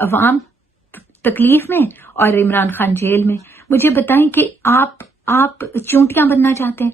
अवाम तकलीफ़ में और इमरान खान जेल में। मुझे बताएँ कि आप आप चूंटियाँ बनना चाहते हैं।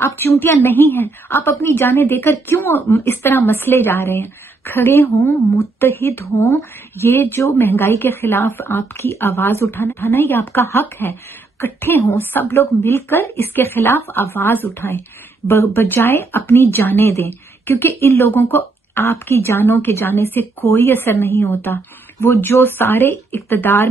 आप चूंटियाँ नहीं हैं। आप अपनी जाने देकर क्यों इस तरह मसले जा रहे हैं? खड़े हों मुतहिद हों। ये जो महँगाई के खिलाफ आपकी आवाज़ उठाना ना ये आपका हक है। इकट्ठे हों, सब लोग मिलकर इसके खिलाफ आवाज़ उठाएँ। बजाय अपनी जाने दें। क्योंकि इन लोगों को आपकी जानों के जाने से कोई असर नहीं होता। वो जो सारे इकतदार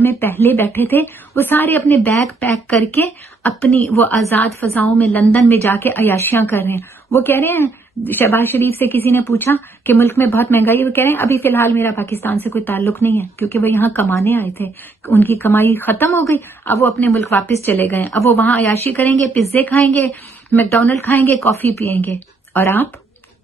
में पहले बैठे थे, वो सारे अपने बैग पैक करके अपनी वो आज़ाद फजाओं में लंदन में जाके अयाशियाँ कर रहे हैं। वो कह रहे हैं, शहबाज शरीफ से किसी ने पूछा कि मुल्क में बहुत महँगाई वो कह रहे हैं, अभी फ़िलहाल मेरा पाकिस्तान से कोई ताल्लुक नहीं है, क्योंकि वो यहाँ कमाने आए थे। उनकी कमाई खत्म हो गई, अब वो अपने मुल्क वापस चले गए। अब वो वहाँ अयाशी करेंगे, पिज्जे खाएँगे, मैकडोनल्ड खाएँगे, कॉफ़ी पियेंगे और आप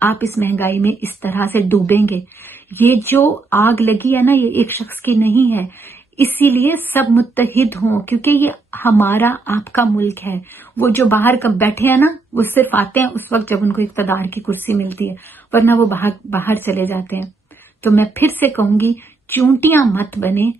आप इस महँगाई में इस तरह से डूबेंगे। ये जो आग लगी है ना, ये एक शख्स की नहीं है। इसीलिए सब मुतहिद हों, क्योंकि ये हमारा आपका मुल्क है। वो जो बाहर कब बैठे हैं ना, वो सिर्फ़ आते हैं, उस वक्त जब उनको इकतदार की कुर्सी मिलती है, वरना वो बाहर बाहर चले जाते हैं। तो मैं फिर से कहूँगी, चूंटियाँ मत बने,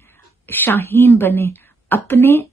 शाहीन बने। अपने,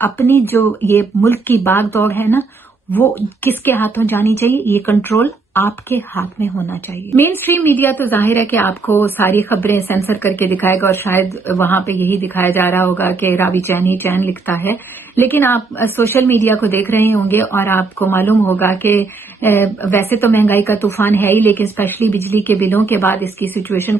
अपनी जो ये मुल्क की बाग दौड़ है ना, वो किसके हाथों जानी चाहिए? ये कंट्रोल आपके हाथ में होना चाहिए। मेन स्ट्रीम मीडिया तो ज़ाहिर है कि आपको सारी खबरें सेंसर करके दिखाएगा और शायद वहाँ पे यही दिखाया जा रहा होगा कि रावी चैन ही चैन लिखता है। लेकिन आप सोशल मीडिया को देख रहे होंगे और आपको मालूम होगा कि वैसे तो महँगाई का तूफ़ान है ही, लेकिन स्पेशली बिजली के बिलों के बाद इसकी सिचुएशन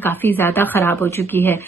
काफ़ी ज़्यादा खराब हो चुकी है।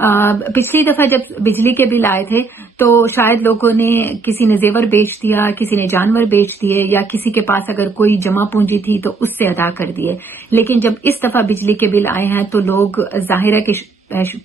पिछली दफ़ा जब बिजली के बिल आए थे तो शायद लोगों ने किसी ने जेवर बेच दिया, किसी ने जानवर बेच दिए, या किसी के पास अगर कोई जमा पूंजी थी तो उससे अदा कर दिए। लेकिन जब इस दफ़ा बिजली के बिल आए हैं तो लोग ज़ाहिर है कि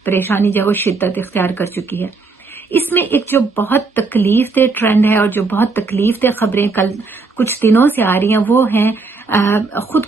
परेशानी जो है वो शिद्दत इख्तियार कर चुकी है। इसमें एक जो बहुत तकलीफ़ दे ट्रेंड है और जो बहुत तकलीफ़ दे खबरें कल कुछ दिनों से आ रही हैं वो हैं खुद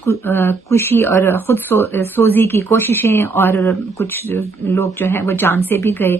कुशी और खुद सो, सोजी की कोशिशें और कुछ लोग जो हैं वो जान से भी गए।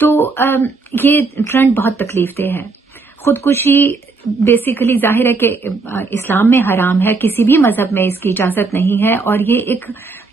तो ये ट्रेंड बहुत तकलीफ़ दे है। खुदकुशी बेसिकली ज़ाहिर है कि इस्लाम में हराम है किसी भी मज़हब में इसकी इजाज़त नहीं है और ये एक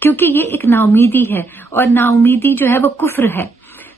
क्योंकि ये एक नाउमीदी है और नाउमीदी जो है वो कुफ्र है।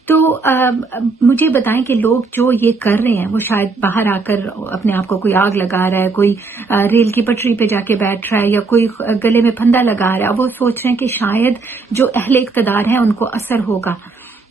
तो आ, मुझे बताएँ कि लोग जो ये कर रहे हैं वो शायद बाहर आकर अपने आप को कोई आग लगा रहा है कोई आ, रेल की पटरी पे जाके बैठ रहा है या कोई गले में फंदा लगा रहा है वो सोच रहे हैं कि शायद जो अहले इकतदार है उनको असर होगा।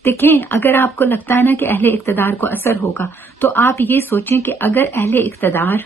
देखें अगर आपको लगता है ना कि अहले इकतदार को असर होगा तो आप ये सोचें कि अगर अहले इकतदार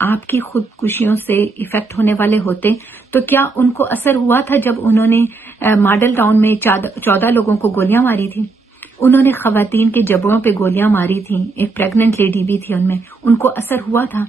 आपकी खुदकुशियों से इफ़ेक्ट होने वाले होते तो क्या उनको असर हुआ था जब उन्होंने मॉडल टाउन में चौदह लोगों को गोलियाँ मारी थी? उन्होंने खातन के जबड़ों पे गोलियाँ मारी थी। एक प्रेग्नेंट लेडी भी थी उनमें। उनको असर हुआ था।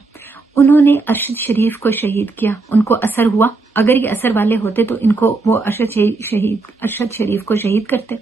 उन्होंने अरशद शरीफ को शहीद किया। उनको असर हुआ। अगर ये असर वाले होते तो इनको वो अरशद शहीद अरशद शरीफ को शहीद करते।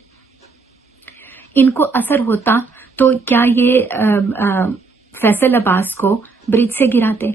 इनको असर होता तो क्या ये आ, आ, फैसल अब्बास को ब्रिज से गिराते?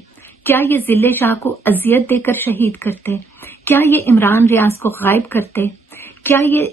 क्या ये ज़िले शाह को अजियत देकर शहीद करते? क्या ये इमरान रियाज को गायब करते? क्या ये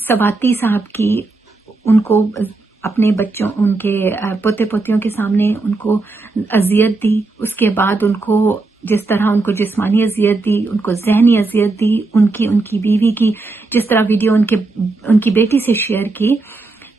सवाती साहब की उनको, अपने बच्चों, उनके पोते पोतियों के सामने उनको अजियत दी। उसके बाद उनको जिस तरह उनको जिस्मानी अजियत दी, उनको जहनी अजियत दी, उनकी उनकी बीवी की, जिस तरह वीडियो उनके, उनकी बेटी से शेयर की,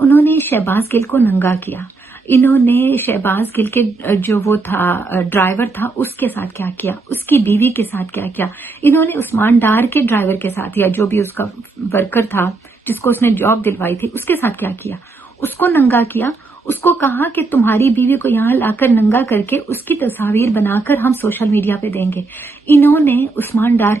उन्होंने शहबाज गिल को नंगा किया। इन्होंने शहबाज गिल के जो वो था ड्राइवर था, उसके साथ क्या किया? उसकी बीवी के साथ क्या किया? इन्होंने उस्मान डार के ड्राइवर के साथ या जो भी उसका वर्कर था। जिसको उसने जॉब दिलवाई थी उसके साथ क्या किया? उसको नंगा किया उसको कहा कि तुम्हारी बीवी को यहाँ लाकर नंगा करके उसकी तस्वीर बनाकर हम सोशल मीडिया पे देंगे। इन्होंने उस्मान डार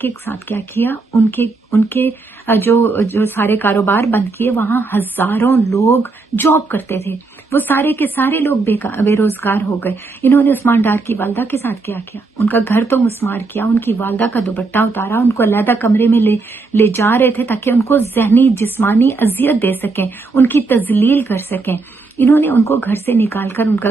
के साथ क्या किया? उनके उनके जो जो सारे कारोबार बंद किए, वहाँ हज़ारों लोग जॉब करते थे। वो सारे के सारे लोग बेरोजगार हो गए। इन्होंने उस्मान डार की वालदा के साथ क्या किया? उनका घर तो मुस्मार किया, उनकी वालदा का दुपट्टा उतारा, उनको अलहदा कमरे में ले ले जा रहे थे ताकि उनको जहनी, जिस्मानी अजियत दे सकें, उनकी तजलील कर सकें। इन्होंने उनको घर से निकालकर, उनका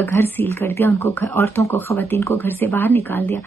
घर सील कर दिया, उनको औरतों को खातन को घर से बाहर निकाल दिया।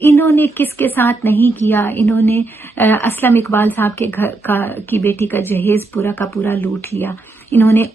इन्होंने किसके साथ नहीं किया? इन्होंने असलम इकबाल साहब के घर का, की बेटी का जहेज पूरा का पूरा लूट लिया। इन्होंने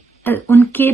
उनके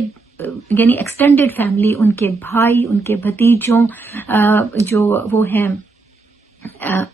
यानी एक्सटेंडेड फैमिली उनके भाई, उनके भतीजों जो वो हैं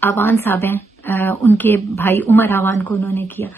आवान साहब हैं उनके भाई उमर आवान को उन्होंने किया।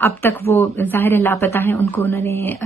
अब तक वो ज़ाहिर लापता है, उनको उन्होंने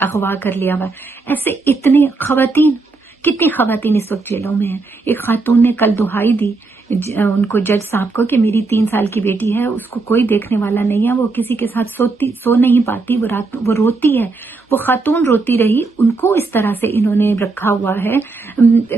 अगवा कर लिया हुआ ऐसे इतने खातन कितनी खातन इस वक्त जेलों में हैं। एक खातून ने कल दुहाई दी उनको जज साहब को कि मेरी तीन साल की बेटी है, उसको कोई देखने वाला नहीं है, वो किसी के साथ सोती, सो नहीं पाती, वो रात, वो रोती है। वो खातून रोती रही, उनको इस तरह से इन्होंने रखा हुआ है।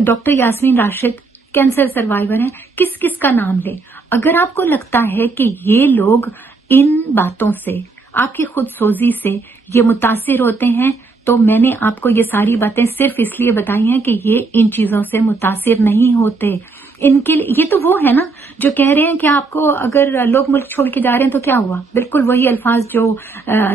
Doctor Yasmin Rashid, cancer survivor है किस किस का नाम ले? अगर आपको लगता है कि ये लोग इन बातों से आपकी खुद सोजी से ये मुतासर होते हैं तो मैंने आपको ये सारी बातें सिर्फ़ इसलिए बताई हैं कि ये इन चीज़ों से मुतासर नहीं होते। इनके लिए ये तो वो है ना जो कह रहे हैं कि आपको अगर लोग मुल्क छोड़ के जा रहे हैं तो क्या हुआ? बिल्कुल वही अल्फाज जो आ, आ,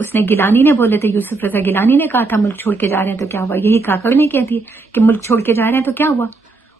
उसने गिलानी ने बोले थे यूसुफ रजा गिलानी ने कहा था मुल्क छोड़ के जा रहे हैं तो क्या हुआ? यही काकड़ ने कह दिया कि मुल्क छोड़ के जा रहे हैं तो क्या हुआ?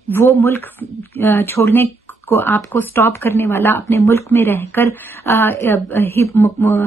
वो मुल्क छोड़ने को, आपको स्टॉप करने वाला अपने मुल्क में रहकर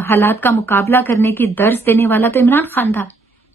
हालात का मुकाबला करने की दर्ज देने वाला तो इमरान खान था,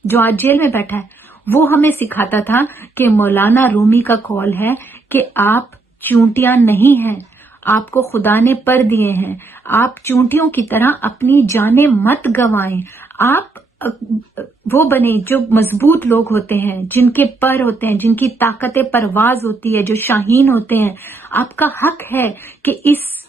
जो आज जेल में बैठा है। वो हमें सिखाता था कि मौलाना रूमी का कॉल है कि आप चूंटियाँ नहीं हैं, आपको खुदा ने पर दिए हैं। आप चूंटियों की तरह अपनी जाने मत गवाएँ। आप वो बने जो मज़बूत लोग होते हैं, जिनके पर होते हैं, जिनकी ताकत परवाज होती है, जो शाहीन होते हैं। आपका हक है कि इस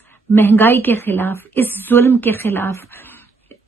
महँगाई के खिलाफ, इस जुल्म के खिलाफ,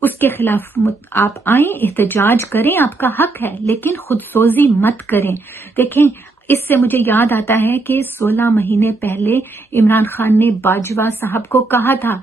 उसके खिलाफ आप आए, एहतजाज करें, आपका हक है, लेकिन खुदसोजी मत करें। देखें, इससे मुझे याद आता है कि 16 महीने पहले इमरान खान ने बाजवा साहब को कहा था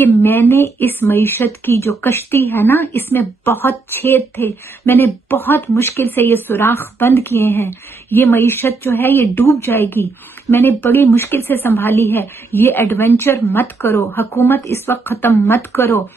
कि मैंने इस मीशत की जो कश्ती है ना, इसमें बहुत छेद थे। मैंने बहुत मुश्किल से ये सुराख बंद किए हैं। ये मीशत जो है, ये डूब जाएगी। मैंने बड़ी मुश्किल से संभाली है। ये एडवेंचर मत करो। हकूमत इस वक्त खत्म मत करो।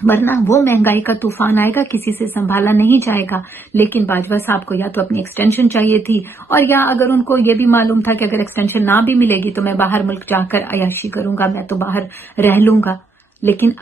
वरना वो महँगाई का तूफ़ान आएगा, किसी से संभाला नहीं जाएगा। लेकिन बाजवा साहब को या तो अपनी एक्सटेंशन चाहिए थी, और या अगर उनको ये भी मालूम था कि अगर एक्सटेंशन ना भी मिलेगी तो मैं बाहर मुल्क जाकर अयाशी करूँगा, मैं तो बाहर रह लूँगा। लेकिन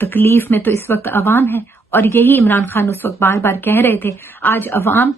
तकलीफ़ में तो इस वक्त अवाम है, और यही इमरान खान उस वक्त बार बार कह रहे थे, आज अवाम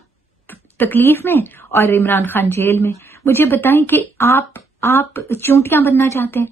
तकलीफ़ में और इमरान खान जेल में। मुझे बताएँ कि आप आप चूंटियाँ बनना चाहते हैं?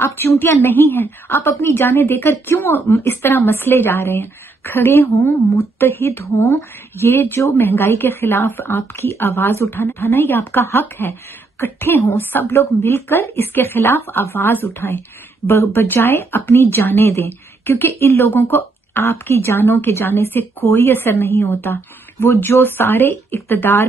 आप चूंटियाँ नहीं हैं। आप अपनी जाने देकर क्यों इस तरह मसले जा रहे हैं? खड़े हों मुतहिद हों। ये जो महँगाई के खिलाफ आपकी आवाज़ उठाना ये आपका हक है। इकट्ठे हों, सब लोग मिलकर इसके खिलाफ आवाज़ उठाएँ। बजाय अपनी जाने दें। क्योंकि इन लोगों को आपकी जानों के जाने से कोई असर नहीं होता। वो जो सारे इकतदार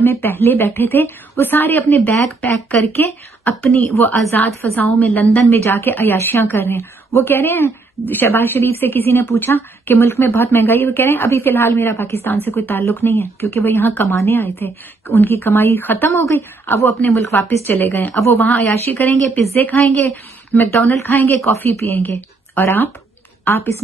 में पहले बैठे थे, वो सारे अपने बैग पैक करके अपनी वो आज़ाद फजाओं में लंदन में जाके अयाशियाँ कर रहे हैं। वो कह रहे हैं, शहबाज शरीफ से किसी ने पूछा कि मुल्क में बहुत महँगाई वो कह रहे हैं, अभी फ़िलहाल मेरा पाकिस्तान से कोई ताल्लुक नहीं है, क्योंकि वो यहाँ कमाने आए थे। उनकी कमाई खत्म हो गई, अब वो अपने मुल्क वापस चले गए अब वो वहाँ अयाशी करेंगे, पिज्जे खाएँगे, मैकडोनल्ड खाएँगे, कॉफ़ी पियेंगे और आप आप इस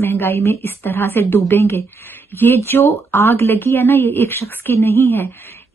महँगाई में इस तरह से डूबेंगे। ये जो आग लगी है ना, ये एक शख्स की नहीं है।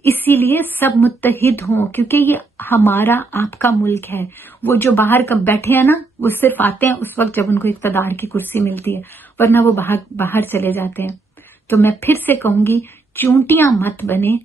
इसीलिए सब मुतहिद हों, क्योंकि ये हमारा आपका मुल्क है। वो जो बाहर कब बैठे हैं ना, वो सिर्फ़ आते हैं उस वक्त जब उनको इकतदार की कुर्सी मिलती है, वरना वो बाहर बाहर चले जाते हैं। तो मैं फिर से कहूँगी, चूंटियाँ मत बने,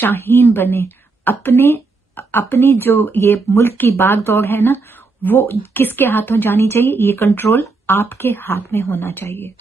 शाहीन बने। अपने, अपनी जो ये मुल्क की बाग दौड़ है ना, वो किसके हाथों जानी चाहिए? ये कंट्रोल आपके हाथ में होना चाहिए।